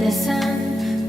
desen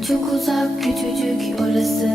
Çok uzak küçücük orası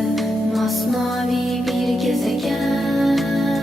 Masmavi bir gezegen.